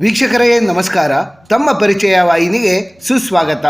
ವೀಕ್ಷಕರೇ, ನಮಸ್ಕಾರ. ತಮ್ಮ ಪರಿಚಯ ವಾಹಿನಿಗೆ ಸುಸ್ವಾಗತ.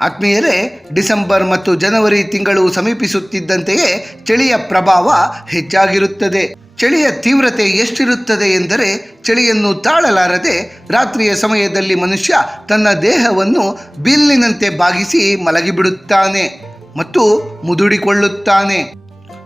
ಆತ್ಮೀಯರೇ, ಡಿಸೆಂಬರ್ ಮತ್ತು ಜನವರಿ ತಿಂಗಳು ಸಮೀಪಿಸುತ್ತಿದ್ದಂತೆಯೇ ಚಳಿಯ ಪ್ರಭಾವ ಹೆಚ್ಚಾಗಿರುತ್ತದೆ. ಚಳಿಯ ತೀವ್ರತೆ ಎಷ್ಟಿರುತ್ತದೆ ಎಂದರೆ, ಚಳಿಯನ್ನು ತಾಳಲಾರದೆ ರಾತ್ರಿಯ ಸಮಯದಲ್ಲಿ ಮನುಷ್ಯ ತನ್ನ ದೇಹವನ್ನು ಬಿಲ್ಲಿನಂತೆ ಬಾಗಿಸಿ ಮಲಗಿಬಿಡುತ್ತಾನೆ ಮತ್ತು ಮುದುಡಿಕೊಳ್ಳುತ್ತಾನೆ.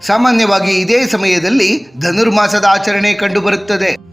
ಸಾಮಾನ್ಯವಾಗಿ ಇದೇ ಸಮಯದಲ್ಲಿ ಧನುರ್ಮಾಸದ ಆಚರಣೆ ಕಂಡುಬರುತ್ತದೆ.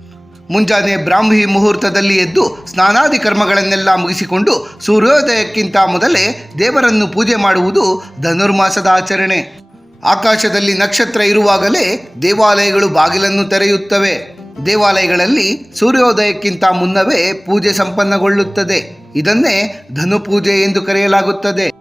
ಮುಂಜಾನೆ ಬ್ರಾಹ್ಮಿ ಮುಹೂರ್ತದಲ್ಲಿ ಎದ್ದು ಸ್ನಾನಾದಿ ಕರ್ಮಗಳನ್ನೆಲ್ಲ ಮುಗಿಸಿಕೊಂಡು ಸೂರ್ಯೋದಯಕ್ಕಿಂತ ಮೊದಲೇ ದೇವರನ್ನು ಪೂಜೆ ಮಾಡುವುದು ಧನುರ್ಮಾಸದ ಆಚರಣೆ. ಆಕಾಶದಲ್ಲಿ ನಕ್ಷತ್ರ ಇರುವಾಗಲೇ ದೇವಾಲಯಗಳು ಬಾಗಿಲನ್ನು ತೆರೆಯುತ್ತವೆ. ದೇವಾಲಯಗಳಲ್ಲಿ ಸೂರ್ಯೋದಯಕ್ಕಿಂತ ಮುನ್ನವೇ ಪೂಜೆ ಸಂಪನ್ನಗೊಳ್ಳುತ್ತದೆ. ಇದನ್ನೇ ಧನು ಪೂಜೆ ಎಂದು ಕರೆಯಲಾಗುತ್ತದೆ.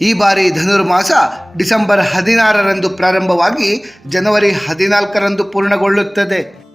ಈ ಬಾರಿ ಧನುರ್ಮಾಸ ಡಿಸೆಂಬರ್ ಹದಿನಾರರಂದು ಪ್ರಾರಂಭವಾಗಿ ಜನವರಿ ಹದಿನಾಲ್ಕರಂದು ಪೂರ್ಣಗೊಳ್ಳುತ್ತದೆ.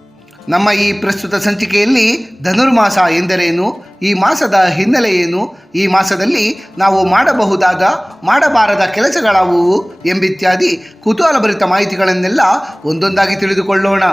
ನಮ್ಮ ಈ ಪ್ರಸ್ತುತ ಸಂಚಿಕೆಯಲ್ಲಿ ಧನುರ್ಮಾಸ ಎಂದರೇನು? ಈ ಮಾಸದ ಹಿನ್ನೆಲೆ ಏನು? ಈ ಮಾಸದಲ್ಲಿ ನಾವು ಮಾಡಬಹುದಾದ, ಮಾಡಬಾರದ ಕೆಲಸಗಳಾವುವು ಎಂಬಿತ್ಯಾದಿ ಕುತೂಹಲಭರಿತ ಮಾಹಿತಿಗಳನ್ನೆಲ್ಲ ಒಂದೊಂದಾಗಿ ತಿಳಿದುಕೊಳ್ಳೋಣ.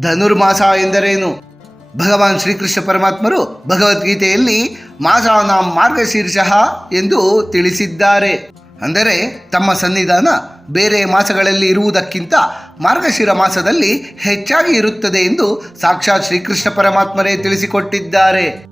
ಧನುರ್ಮಾಸ ಎಂದರೇನು? ಭಗವಾನ್ ಶ್ರೀಕೃಷ್ಣ ಪರಮಾತ್ಮರು ಭಗವದ್ಗೀತೆಯಲ್ಲಿ ಮಾಸಾನ ಮಾರ್ಗಶೀರ್ಷಃ ಎಂದು ತಿಳಿಸಿದ್ದಾರೆ. ಅಂದರೆ ತಮ್ಮ ಸನ್ನಿಧಾನ ಬೇರೆ ಮಾಸಗಳಲ್ಲಿ ಇರುವುದಕ್ಕಿಂತ ಮಾರ್ಗಶಿರ ಮಾಸದಲ್ಲಿ ಹೆಚ್ಚಾಗಿ ಇರುತ್ತದೆ ಎಂದು ಸಾಕ್ಷಾತ್ ಶ್ರೀಕೃಷ್ಣ ಪರಮಾತ್ಮರೇ ತಿಳಿಸಿಕೊಟ್ಟಿದ್ದಾರೆ.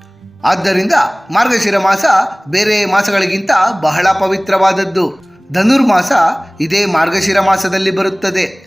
ಆದ್ದರಿಂದ ಮಾರ್ಗಶಿರ ಮಾಸ ಬೇರೆ ಮಾಸಗಳಿಗಿಂತ ಬಹಳ ಪವಿತ್ರವಾದದ್ದು. ಧನುರ್ಮಾಸ ಇದೇ ಮಾರ್ಗಶಿರ ಮಾಸದಲ್ಲಿ ಬರುತ್ತದೆ.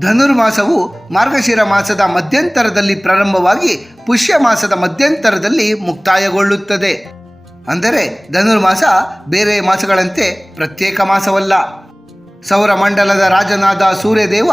ಧನುರ್ಮಾಸವು ಮಾರ್ಗಶಿರ ಮಾಸದ ಮಧ್ಯಂತರದಲ್ಲಿ ಪ್ರಾರಂಭವಾಗಿ ಪುಷ್ಯ ಮಾಸದ ಮಧ್ಯಂತರದಲ್ಲಿ ಮುಕ್ತಾಯಗೊಳ್ಳುತ್ತದೆ. ಅಂದರೆ ಧನುರ್ಮಾಸ ಬೇರೆ ಮಾಸಗಳಂತೆ ಪ್ರತ್ಯೇಕ ಮಾಸವಲ್ಲ. ಸೌರಮಂಡಲದ ರಾಜನಾದ ಸೂರ್ಯದೇವ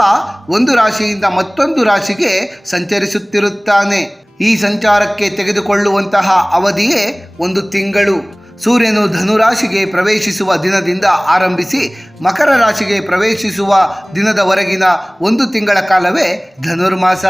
ಒಂದು ರಾಶಿಯಿಂದ ಮತ್ತೊಂದು ರಾಶಿಗೆ ಸಂಚರಿಸುತ್ತಿರುತ್ತಾನೆ. ಈ ಸಂಚಾರಕ್ಕೆ ತೆಗೆದುಕೊಳ್ಳುವಂತಹ ಅವಧಿಯೇ ಒಂದು ತಿಂಗಳು. ಸೂರ್ಯನು ಧನುರಾಶಿಗೆ ಪ್ರವೇಶಿಸುವ ದಿನದಿಂದ ಆರಂಭಿಸಿ ಮಕರ ರಾಶಿಗೆ ಪ್ರವೇಶಿಸುವ ದಿನದವರೆಗಿನ ಒಂದು ತಿಂಗಳ ಕಾಲವೇ ಧನುರ್ಮಾಸ.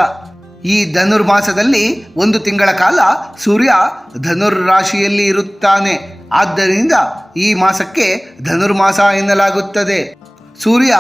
ಈ ಧನುರ್ಮಾಸದಲ್ಲಿ ಒಂದು ತಿಂಗಳ ಕಾಲ ಸೂರ್ಯ ಧನುರ್ ರಾಶಿಯಲ್ಲಿ ಇರುತ್ತಾನೆ. ಆದ್ದರಿಂದ ಈ ಮಾಸಕ್ಕೆ ಧನುರ್ಮಾಸ ಎನ್ನಲಾಗುತ್ತದೆ. ಸೂರ್ಯ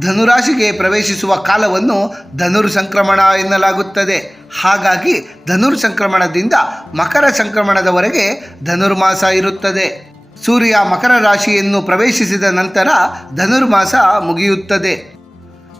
ಧನುರಾಶಿಗೆ ಪ್ರವೇಶಿಸುವ ಕಾಲವನ್ನು ಧನುರ್ ಸಂಕ್ರಮಣ ಎನ್ನಲಾಗುತ್ತದೆ. ಹಾಗಾಗಿ ಧನುರ್ ಸಂಕ್ರಮಣದಿಂದ ಮಕರ ಸಂಕ್ರಮಣದವರೆಗೆ ಧನುರ್ಮಾಸ ಇರುತ್ತದೆ. ಸೂರ್ಯ ಮಕರ ರಾಶಿಯನ್ನು ಪ್ರವೇಶಿಸಿದ ನಂತರ ಧನುರ್ಮಾಸ ಮುಗಿಯುತ್ತದೆ.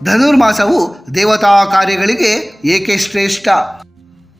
ಧನುರ್ಮಾಸವು ದೇವತಾ ಕಾರ್ಯಗಳಿಗೆ ಏಕೆ ಶ್ರೇಷ್ಠ?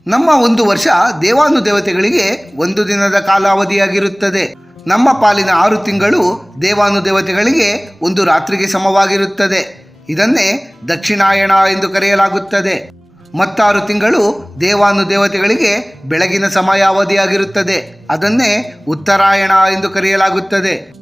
ನಮ್ಮ ಒಂದು ವರ್ಷ ದೇವಾನು ದೇವತೆಗಳಿಗೆ ಒಂದು ದಿನದ ಕಾಲಾವಧಿಯಾಗಿರುತ್ತದೆ. ನಮ್ಮ ಪಾಲಿನ ಆರು ತಿಂಗಳು ದೇವಾನು ದೇವತೆಗಳಿಗೆ ಒಂದು ರಾತ್ರಿಗೆ ಸಮವಾಗಿರುತ್ತದೆ. ಇದನ್ನೇ ದಕ್ಷಿಣಾಯಣ ಎಂದು ಕರೆಯಲಾಗುತ್ತದೆ. ಮತ್ತಾರು ತಿಂಗಳು ದೇವಾನು ದೇವತೆಗಳಿಗೆ ಬೆಳಗಿನ ಸಮಯಾವಧಿಯಾಗಿರುತ್ತದೆ. ಅದನ್ನೇ ಉತ್ತರಾಯಣ ಎಂದು ಕರೆಯಲಾಗುತ್ತದೆ.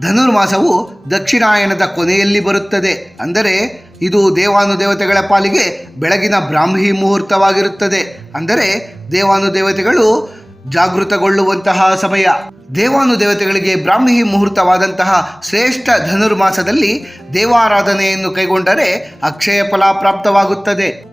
ಧನುರ್ಮಾಸವು ದಕ್ಷಿಣಾಯಣದ ಕೊನೆಯಲ್ಲಿ ಬರುತ್ತದೆ. ಅಂದರೆ ಇದು ದೇವಾನುದೇವತೆಗಳ ಪಾಲಿಗೆ ಬೆಳಗಿನ ಬ್ರಾಹ್ಮಿ ಮುಹೂರ್ತವಾಗಿರುತ್ತದೆ. ಅಂದರೆ ದೇವಾನುದೇವತೆಗಳು ಜಾಗೃತಗೊಳ್ಳುವಂತಹ ಸಮಯ. ದೇವಾನುದೇವತೆಗಳಿಗೆ ಬ್ರಾಹ್ಮಿ ಮುಹೂರ್ತವಾದಂತಹ ಶ್ರೇಷ್ಠ ಧನುರ್ಮಾಸದಲ್ಲಿ ದೇವಾರಾಧನೆಯನ್ನು ಕೈಗೊಂಡರೆ ಅಕ್ಷಯ ಫಲ ಪ್ರಾಪ್ತವಾಗುತ್ತದೆ.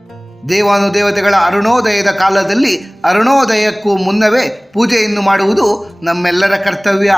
ದೇವಾನುದೇವತೆಗಳ ಅರುಣೋದಯದ ಕಾಲದಲ್ಲಿ ಅರುಣೋದಯಕ್ಕೂ ಮುನ್ನವೇ ಪೂಜೆಯನ್ನು ಮಾಡುವುದು ನಮ್ಮೆಲ್ಲರ ಕರ್ತವ್ಯ.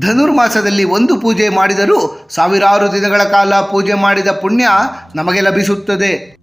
ಧನುರ್ಮಾಸದಲ್ಲಿ ಒಂದು ಪೂಜೆ ಮಾಡಿದರೂ ಸಾವಿರಾರು ದಿನಗಳ ಕಾಲ ಪೂಜೆ ಮಾಡಿದ ಪುಣ್ಯ ನಮಗೆ ಲಭಿಸುತ್ತದೆ.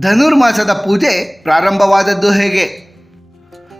ಧನುರ್ಮಾಸದ ಪೂಜೆ ಪ್ರಾರಂಭವಾದದ್ದು ಹೇಗೆ?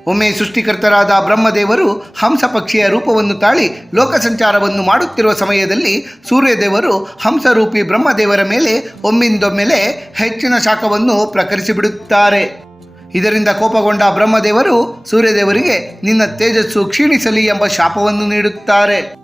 ಒಮ್ಮೆ ಸೃಷ್ಟಿಕರ್ತರಾದ ಬ್ರಹ್ಮದೇವರು ಹಂಸ ಪಕ್ಷಿಯ ರೂಪವನ್ನು ತಾಳಿ ಲೋಕ ಸಂಚಾರವನ್ನು ಮಾಡುತ್ತಿರುವ ಸಮಯದಲ್ಲಿ ಸೂರ್ಯದೇವರು ಹಂಸರೂಪಿ ಬ್ರಹ್ಮದೇವರ ಮೇಲೆ ಒಮ್ಮಿಂದೊಮ್ಮೆಲೆ ಹೆಚ್ಚಿನ ಶಾಖವನ್ನು ಪ್ರಕರಿಸಿಬಿಡುತ್ತಾರೆ. ಇದರಿಂದ ಕೋಪಗೊಂಡ ಬ್ರಹ್ಮದೇವರು ಸೂರ್ಯದೇವರಿಗೆ, ನಿನ್ನ ತೇಜಸ್ಸು ಕ್ಷೀಣಿಸಲಿ ಎಂಬ ಶಾಪವನ್ನು ನೀಡುತ್ತಾರೆ.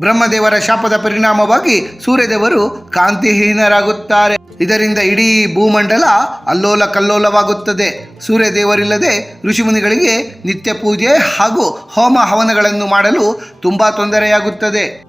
ಬ್ರಹ್ಮದೇವರ ಶಾಪದ ಪರಿಣಾಮವಾಗಿ ಸೂರ್ಯದೇವರು ಕಾಂತಿಹೀನರಾಗುತ್ತಾರೆ. ಇದರಿಂದ ಇಡೀ ಭೂಮಂಡಲ ಅಲ್ಲೋಲ ಕಲ್ಲೋಲವಾಗುತ್ತದೆ ಸೂರ್ಯದೇವರಿಲ್ಲದೆ ಋಷಿಮುನಿಗಳಿಗೆ ನಿತ್ಯ ಪೂಜೆ ಹಾಗೂ ಹೋಮ ಹವನಗಳನ್ನು ಮಾಡಲು ತುಂಬ ತೊಂದರೆಯಾಗುತ್ತದೆ.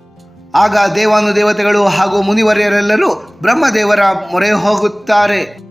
ಆಗ ದೇವಾನುದೇವತೆಗಳು ಹಾಗೂ ಮುನಿವರ್ಯರೆಲ್ಲರೂ ಬ್ರಹ್ಮದೇವರ ಮೊರೆ ಹೋಗುತ್ತಾರೆ.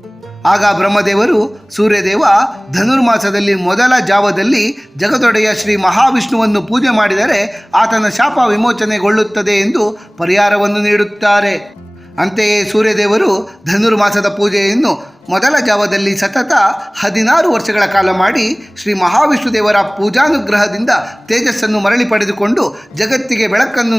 ಆಗ ಬ್ರಹ್ಮದೇವರು ಸೂರ್ಯದೇವ ಧನುರ್ಮಾಸದಲ್ಲಿ ಮೊದಲ ಜಾವದಲ್ಲಿ ಜಗದೊಡೆಯ ಶ್ರೀ ಮಹಾವಿಷ್ಣುವನ್ನು ಪೂಜೆ ಮಾಡಿದರೆ ಆತನ ಶಾಪ ವಿಮೋಚನೆಗೊಳ್ಳುತ್ತದೆ ಎಂದು ಪರಿಹಾರವನ್ನು ನೀಡುತ್ತಾರೆ. ಅಂತೆಯೇ ಸೂರ್ಯದೇವರು ಧನುರ್ಮಾಸದ ಪೂಜೆಯನ್ನು ಮೊದಲ ಜಾವದಲ್ಲಿ ಸತತ ಹದಿನಾರು ವರ್ಷಗಳ ಕಾಲ ಮಾಡಿ ಶ್ರೀ ಮಹಾವಿಷ್ಣು ದೇವರ ಪೂಜಾನುಗ್ರಹದಿಂದ ತೇಜಸ್ಸನ್ನು ಮರಳಿ ಪಡೆದುಕೊಂಡು ಜಗತ್ತಿಗೆ ಬೆಳಕನ್ನು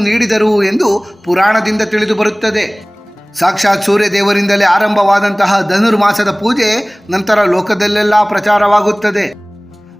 ನೀಡಿದರು ಎಂದು ಪುರಾಣದಿಂದ ತಿಳಿದು ಬರುತ್ತದೆ ಸಾಕ್ಷಾತ್ ಸೂರ್ಯದೇವರಿಂದಲೇ ಆರಂಭವಾದಂತಹ ಧನುರ್ಮಾಸದ ಪೂಜೆ ನಂತರ ಲೋಕದಲ್ಲೆಲ್ಲ ಪ್ರಚಾರವಾಗುತ್ತದೆ.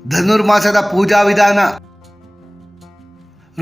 ಧನುರ್ಮಾಸದ ಪೂಜಾ ವಿಧಾನ.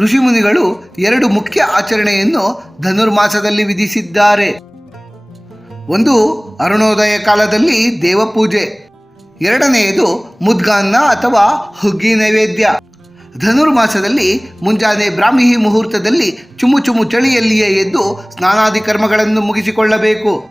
ಋಷಿಮುನಿಗಳು ಎರಡು ಮುಖ್ಯ ಆಚರಣೆಯನ್ನು ಧನುರ್ಮಾಸದಲ್ಲಿ ವಿಧಿಸಿದ್ದಾರೆ. ಒಂದು ಅರುಣೋದಯ ಕಾಲದಲ್ಲಿ ದೇವಪೂಜೆ, ಎರಡನೆಯದು ಮುದ್ಗಾನ್ನ ಅಥವಾ ಹುಗ್ಗಿ ನೈವೇದ್ಯ. ಧನುರ್ಮಾಸದಲ್ಲಿ ಮುಂಜಾನೆ ಬ್ರಾಹ್ಮಿ ಮುಹೂರ್ತದಲ್ಲಿ ಚುಮು ಚುಮು ಚಳಿಯಲ್ಲಿಯೇ ಎದ್ದು ಸ್ನಾನಾದಿ ಕರ್ಮಗಳನ್ನು ಮುಗಿಸಿಕೊಳ್ಳಬೇಕು.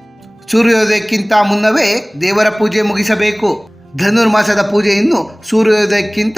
ಸೂರ್ಯೋದಯಕ್ಕಿಂತ ಮುನ್ನವೇ ದೇವರ ಪೂಜೆ ಮುಗಿಸಬೇಕು. ಧನುರ್ಮಾಸದ ಪೂಜೆಯನ್ನು ಸೂರ್ಯೋದಯಕ್ಕಿಂತ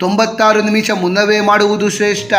ತೊಂಬತ್ತಾರು ನಿಮಿಷ ಮುನ್ನವೇ ಮಾಡುವುದು ಶ್ರೇಷ್ಠ.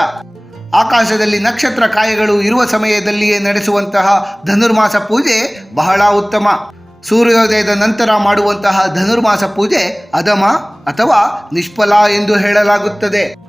ಆಕಾಶದಲ್ಲಿ ನಕ್ಷತ್ರ ಕಾಯಗಳು ಇರುವ ಸಮಯದಲ್ಲಿಯೇ ನಡೆಸುವಂತಹ ಧನುರ್ಮಾಸ ಪೂಜೆ ಬಹಳ ಉತ್ತಮ. ಸೂರ್ಯೋದಯದ ನಂತರ ಮಾಡುವಂತಹ ಧನುರ್ಮಾಸ ಪೂಜೆ ಅಧಮ ಅಥವಾ ನಿಷ್ಫಲ ಎಂದು ಹೇಳಲಾಗುತ್ತದೆ.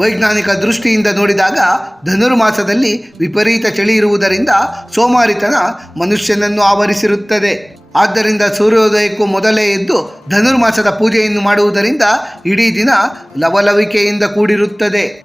ವೈಜ್ಞಾನಿಕ ದೃಷ್ಟಿಯಿಂದ ನೋಡಿದಾಗ ಧನುರ್ಮಾಸದಲ್ಲಿ ವಿಪರೀತ ಚಳಿ ಇರುವುದರಿಂದ ಸೋಮಾರಿತನ ಮನುಷ್ಯನನ್ನು ಆವರಿಸಿರುತ್ತದೆ. ಆದ್ದರಿಂದ ಸೂರ್ಯೋದಯಕ್ಕೂ ಮೊದಲೇ ಎದ್ದು ಧನುರ್ಮಾಸದ ಪೂಜೆಯನ್ನು ಮಾಡುವುದರಿಂದ ಇಡೀ ದಿನ ಲವಲವಿಕೆಯಿಂದ ಕೂಡಿರುತ್ತದೆ.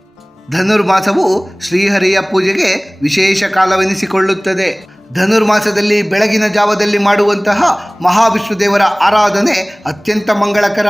ಧನುರ್ಮಾಸವು ಶ್ರೀಹರಿಯ ಪೂಜೆಗೆ ವಿಶೇಷ ಕಾಲವೆನಿಸಿಕೊಳ್ಳುತ್ತದೆ. ಧನುರ್ಮಾಸದಲ್ಲಿ ಬೆಳಗಿನ ಜಾವದಲ್ಲಿ ಮಾಡುವಂತಹ ಮಹಾವಿಷ್ಣು ದೇವರ ಆರಾಧನೆ ಅತ್ಯಂತ ಮಂಗಳಕರ.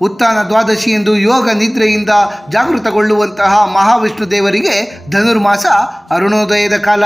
ಉತ್ಥಾನ ದ್ವಾದಶಿ ಎಂದು ಯೋಗ ನಿದ್ರೆಯಿಂದ ಜಾಗೃತಗೊಳ್ಳುವಂತಹ ಮಹಾವಿಷ್ಣು ದೇವರಿಗೆ ಧನುರ್ಮಾಸ ಅರುಣೋದಯದ ಕಾಲ.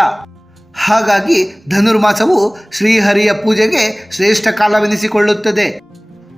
ಹಾಗಾಗಿ ಧನುರ್ಮಾಸವು ಶ್ರೀಹರಿಯ ಪೂಜೆಗೆ ಶ್ರೇಷ್ಠ ಕಾಲವೆನಿಸಿಕೊಳ್ಳುತ್ತದೆ.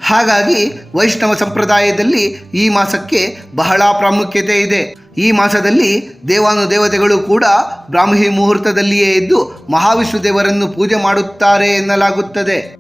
ಹಾಗಾಗಿ ವೈಷ್ಣವ ಸಂಪ್ರದಾಯದಲ್ಲಿ ಈ ಮಾಸಕ್ಕೆ ಬಹಳ ಪ್ರಾಮುಖ್ಯತೆ ಇದೆ. ಈ ಮಾಸದಲ್ಲಿ ದೇವಾನುದೇವತೆಗಳು ಕೂಡ ಬ್ರಾಹ್ಮಿ ಮುಹೂರ್ತದಲ್ಲಿಯೇ ಇದ್ದು ಮಹಾವಿಷ್ಣು ದೇವರನ್ನು ಪೂಜೆ ಮಾಡುತ್ತಾರೆ ಎನ್ನಲಾಗುತ್ತದೆ.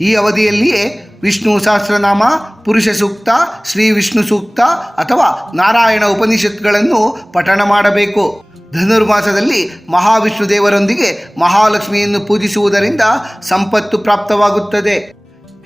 ಈ ಅವಧಿಯಲ್ಲಿಯೇ ವಿಷ್ಣು ಸಹಸ್ರನಾಮ, ಪುರುಷ ಸೂಕ್ತ, ಶ್ರೀ ವಿಷ್ಣು ಸೂಕ್ತ ಅಥವಾ ನಾರಾಯಣ ಉಪನಿಷತ್ಗಳನ್ನು ಪಠಣ ಮಾಡಬೇಕು. ಧನುರ್ಮಾಸದಲ್ಲಿ ಮಹಾವಿಷ್ಣು ದೇವರೊಂದಿಗೆ ಮಹಾಲಕ್ಷ್ಮಿಯನ್ನು ಪೂಜಿಸುವುದರಿಂದ ಸಂಪತ್ತು ಪ್ರಾಪ್ತವಾಗುತ್ತದೆ.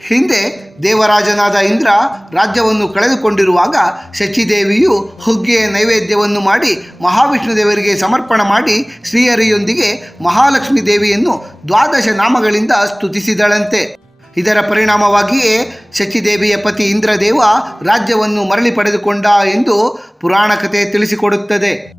ಹಿಂದೆ ದೇವರಾಜನಾದ ಇಂದ್ರ ರಾಜ್ಯವನ್ನು ಕಳೆದುಕೊಂಡಿರುವಾಗ ಶಚಿದೇವಿಯು ಹುಗ್ಗೆಯ ನೈವೇದ್ಯವನ್ನು ಮಾಡಿ ಮಹಾವಿಷ್ಣು ದೇವರಿಗೆ ಸಮರ್ಪಣ ಮಾಡಿ ಶ್ರೀಹರಿಯೊಂದಿಗೆ ಮಹಾಲಕ್ಷ್ಮಿ ದೇವಿಯನ್ನು ದ್ವಾದಶ ನಾಮಗಳಿಂದ ಸ್ತುತಿಸಿದಳಂತೆ. ಇದರ ಪರಿಣಾಮವಾಗಿಯೇ ಶಚಿದೇವಿಯ ಪತಿ ಇಂದ್ರದೇವ ರಾಜ್ಯವನ್ನು ಮರಳಿ ಪಡೆದುಕೊಂಡ ಎಂದು ಪುರಾಣ ಕಥೆ ತಿಳಿಸಿಕೊಡುತ್ತದೆ.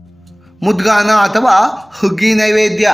ಮುದ್ಗಾನ ಅಥವಾ ಹುಗ್ಗಿ ನೈವೇದ್ಯ.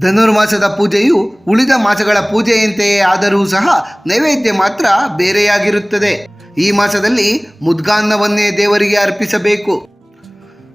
ಧನುರ್ಮಾಸದ ಪೂಜೆಯು ಉಳಿದ ಮಾಸಗಳ ಪೂಜೆಯಂತೆಯೇ ಆದರೂ ಸಹ ನೈವೇದ್ಯ ಮಾತ್ರ ಬೇರೆಯಾಗಿರುತ್ತದೆ. ಈ ಮಾಸದಲ್ಲಿ ಮುದ್ಗಾನ್ನವನ್ನೇ ದೇವರಿಗೆ ಅರ್ಪಿಸಬೇಕು.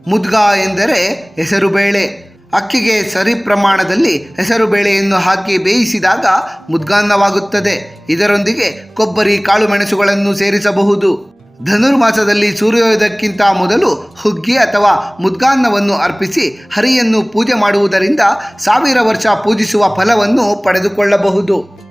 ಮುದ್ಗಾ ಎಂದರೆ ಹೆಸರುಬೇಳೆ. ಅಕ್ಕಿಗೆ ಸರಿ ಪ್ರಮಾಣದಲ್ಲಿ ಹೆಸರುಬೇಳೆಯನ್ನು ಹಾಕಿ ಬೇಯಿಸಿದಾಗ ಮುದ್ಗಾನ್ನವಾಗುತ್ತದೆ. ಇದರೊಂದಿಗೆ ಕೊಬ್ಬರಿ, ಕಾಳುಮೆಣಸುಗಳನ್ನು ಸೇರಿಸಬಹುದು. ಧನುರ್ಮಾಸದಲ್ಲಿ ಸೂರ್ಯೋದಯಕ್ಕಿಂತ ಮೊದಲು ಹುಗ್ಗಿ ಅಥವಾ ಮುದ್ಗಾನ್ನವನ್ನು ಅರ್ಪಿಸಿ ಹರಿಯನ್ನು ಪೂಜೆ ಮಾಡುವುದರಿಂದ ಸಾವಿರ ವರ್ಷ ಪೂಜಿಸುವ ಫಲವನ್ನು ಪಡೆದುಕೊಳ್ಳಬಹುದು.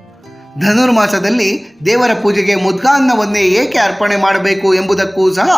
ಧನುರ್ಮಾಸದಲ್ಲಿ ದೇವರ ಪೂಜೆಗೆ ಮುದ್ಗಾನ್ನವನ್ನೇ ಏಕೆ ಅರ್ಪಣೆ ಮಾಡಬೇಕು ಎಂಬುದಕ್ಕೂ ಸಹ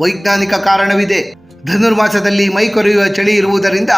ವೈಜ್ಞಾನಿಕ ಕಾರಣವಿದೆ. ಧನುರ್ಮಾಸದಲ್ಲಿ ಮೈ ಕೊರೆಯುವ ಚಳಿ ಇರುವುದರಿಂದ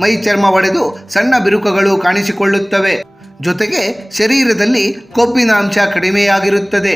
ಮೈ ಚರ್ಮ ಒಡೆದು ಸಣ್ಣ ಬಿರುಕುಗಳು ಕಾಣಿಸಿಕೊಳ್ಳುತ್ತವೆ. ಜೊತೆಗೆ ಶರೀರದಲ್ಲಿ ಕೊಬ್ಬಿನ ಅಂಶ ಕಡಿಮೆಯಾಗಿರುತ್ತದೆ.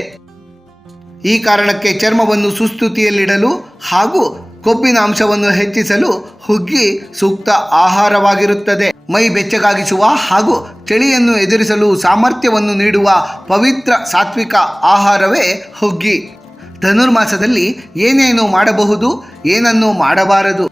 ಈ ಕಾರಣಕ್ಕೆ ಚರ್ಮವನ್ನು ಸುಸ್ಥಿತಿಯಲ್ಲಿಡಲು ಹಾಗೂ ಕೊಬ್ಬಿನ ಅಂಶವನ್ನು ಹೆಚ್ಚಿಸಲು ಹುಗ್ಗಿ ಸೂಕ್ತ ಆಹಾರವಾಗಿರುತ್ತದೆ. ಮೈ ಬೆಚ್ಚಗಾಗಿಸುವ ಹಾಗೂ ಚಳಿಯನ್ನು ಎದುರಿಸಲು ಸಾಮರ್ಥ್ಯವನ್ನು ನೀಡುವ ಪವಿತ್ರ ಸಾತ್ವಿಕ ಆಹಾರವೇ ಹುಗ್ಗಿ. ಧನುರ್ಮಾಸದಲ್ಲಿ ಏನೇನು ಮಾಡಬಹುದು, ಏನನ್ನು ಮಾಡಬಾರದು.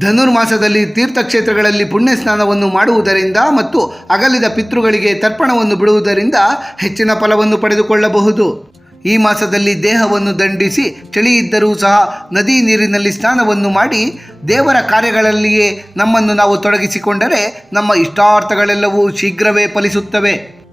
ಧನುರ್ಮಾಸದಲ್ಲಿ ತೀರ್ಥಕ್ಷೇತ್ರಗಳಲ್ಲಿ ಪುಣ್ಯ ಸ್ನಾನವನ್ನು ಮಾಡುವುದರಿಂದ ಮತ್ತು ಅಗಲಿದ ಪಿತೃಗಳಿಗೆ ತರ್ಪಣವನ್ನು ಬಿಡುವುದರಿಂದ ಹೆಚ್ಚಿನ ಫಲವನ್ನು ಪಡೆದುಕೊಳ್ಳಬಹುದು. ಈ ಮಾಸದಲ್ಲಿ ದೇಹವನ್ನು ದಂಡಿಸಿ ಚಳಿ ಇದ್ದರೂ ಸಹ ನದಿ ನೀರಿನಲ್ಲಿ ಸ್ನಾನವನ್ನು ಮಾಡಿ ದೇವರ ಕಾರ್ಯಗಳಲ್ಲಿಯೇ ನಮ್ಮನ್ನು ನಾವು ತೊಡಗಿಸಿಕೊಂಡರೆ ನಮ್ಮ ಇಷ್ಟಾರ್ಥಗಳೆಲ್ಲವೂ ಶೀಘ್ರವೇ ಫಲಿಸುತ್ತವೆ.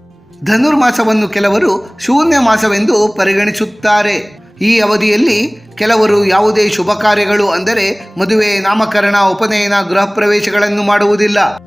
ಧನುರ್ಮಾಸವನ್ನು ಕೆಲವರು ಶೂನ್ಯ ಮಾಸವೆಂದು ಪರಿಗಣಿಸುತ್ತಾರೆ. ಈ ಅವಧಿಯಲ್ಲಿ ಕೆಲವರು ಯಾವುದೇ ಶುಭ ಕಾರ್ಯಗಳು ಅಂದರೆ ಮದುವೆ, ನಾಮಕರಣ, ಉಪನಯನ, ಗೃಹ ಪ್ರವೇಶಗಳನ್ನು ಮಾಡುವುದಿಲ್ಲ.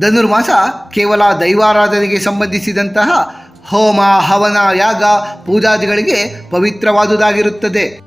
ಧನುರ್ಮಾಸ ಕೇವಲ ದೈವಾರಾಧನೆಗೆ ಸಂಬಂಧಿಸಿದಂತಹ ಹೋಮ, ಹವನ, ಯಾಗ, ಪೂಜಾದಿಗಳಿಗೆ ಪವಿತ್ರವಾದುದಾಗಿರುತ್ತದೆ.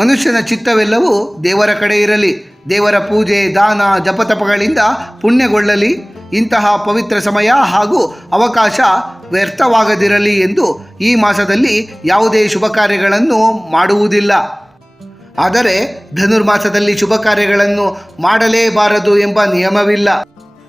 ಮನುಷ್ಯನ ಚಿತ್ತವೆಲ್ಲವೂ ದೇವರ ಕಡೆ ಇರಲಿ. ದೇವರ ಪೂಜೆ, ದಾನ, ಜಪತಪಗಳಿಂದ ಪುಣ್ಯಗೊಳ್ಳಲಿ. ಇಂತಹ ಪವಿತ್ರ ಸಮಯ ಹಾಗೂ ಅವಕಾಶ ವ್ಯರ್ಥವಾಗದಿರಲಿ ಎಂದು ಈ ಮಾಸದಲ್ಲಿ ಯಾವುದೇ ಶುಭ ಕಾರ್ಯಗಳನ್ನು ಮಾಡುವುದಿಲ್ಲ. ಆದರೆ ಧನುರ್ಮಾಸದಲ್ಲಿ ಶುಭ ಕಾರ್ಯಗಳನ್ನು ಮಾಡಲೇಬಾರದು ಎಂಬ ನಿಯಮವಿಲ್ಲ.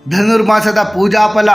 ಧನುರ್ಮಾಸದ ಪೂಜಾಫಲ.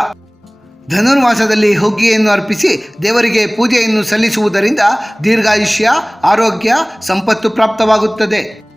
ಧನುರ್ಮಾಸದಲ್ಲಿ ಹುಗ್ಗಿಯನ್ನು ಅರ್ಪಿಸಿ ದೇವರಿಗೆ ಪೂಜೆಯನ್ನು ಸಲ್ಲಿಸುವುದರಿಂದ ದೀರ್ಘಾಯುಷ್ಯ, ಆರೋಗ್ಯ, ಸಂಪತ್ತು ಪ್ರಾಪ್ತವಾಗುತ್ತದೆ.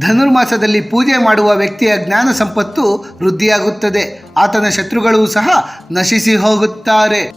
ಧನುರ್ಮಾಸದಲ್ಲಿ ಪೂಜೆ ಮಾಡುವ ವ್ಯಕ್ತಿಯ ಜ್ಞಾನ ಸಂಪತ್ತು ವೃದ್ಧಿಯಾಗುತ್ತದೆ. ಆತನ ಶತ್ರುಗಳು ಸಹ ನಶಿಸಿ ಹೋಗುತ್ತಾರೆ.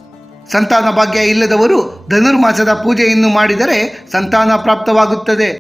ಸಂತಾನ ಭಾಗ್ಯ ಇಲ್ಲದವರು ಧನುರ್ಮಾಸದ ಪೂಜೆಯನ್ನು ಮಾಡಿದರೆ ಸಂತಾನ ಪ್ರಾಪ್ತವಾಗುತ್ತದೆ.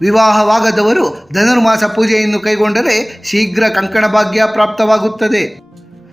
ವಿವಾಹವಾಗದವರು ಧನುರ್ಮಾಸ ಪೂಜೆಯನ್ನು ಕೈಗೊಂಡರೆ ಶೀಘ್ರ ಕಂಕಣ ಭಾಗ್ಯ ಪ್ರಾಪ್ತವಾಗುತ್ತದೆ.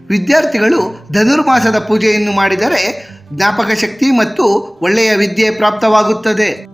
ವಿದ್ಯಾರ್ಥಿಗಳು ಧನುರ್ಮಾಸದ ಪೂಜೆಯನ್ನು ಮಾಡಿದರೆ ಜ್ಞಾಪಕ ಶಕ್ತಿ ಮತ್ತು ಒಳ್ಳೆಯ ವಿದ್ಯೆ ಪ್ರಾಪ್ತವಾಗುತ್ತದೆ.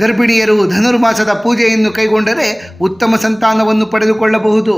ಗರ್ಭಿಣಿಯರು ಧನುರ್ಮಾಸದ ಪೂಜೆಯನ್ನು ಕೈಗೊಂಡರೆ ಉತ್ತಮ ಸಂತಾನವನ್ನು ಪಡೆದುಕೊಳ್ಳಬಹುದು.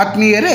ಆತ್ಮೀಯರೇ,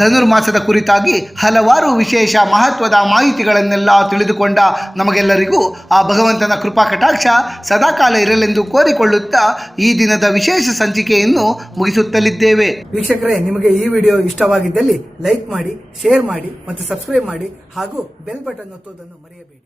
ಧನುರ್ಮಾಸದ ಕುರಿತಾಗಿ ಹಲವಾರು ವಿಶೇಷ ಮಹತ್ವದ ಮಾಹಿತಿಗಳನ್ನೆಲ್ಲ ತಿಳಿದುಕೊಂಡ ನಮಗೆಲ್ಲರಿಗೂ ಆ ಭಗವಂತನ ಕೃಪಾ ಕಟಾಕ್ಷ ಸದಾಕಾಲ ಇರಲೆಂದು ಕೋರಿಕೊಳ್ಳುತ್ತಾ ಈ ದಿನದ ವಿಶೇಷ ಸಂಚಿಕೆಯನ್ನು ಮುಗಿಸುತ್ತಲಿದ್ದೇವೆ. ವೀಕ್ಷಕರೇ, ನಿಮಗೆ ಈ ವಿಡಿಯೋ ಇಷ್ಟವಾಗಿದ್ದಲ್ಲಿ ಲೈಕ್ ಮಾಡಿ, ಶೇರ್ ಮಾಡಿ ಮತ್ತು ಸಬ್ಸ್ಕ್ರೈಬ್ ಮಾಡಿ ಹಾಗೂ ಬೆಲ್ ಬಟನ್ ಒತ್ತುವುದನ್ನು ಮರೆಯಬೇಡಿ.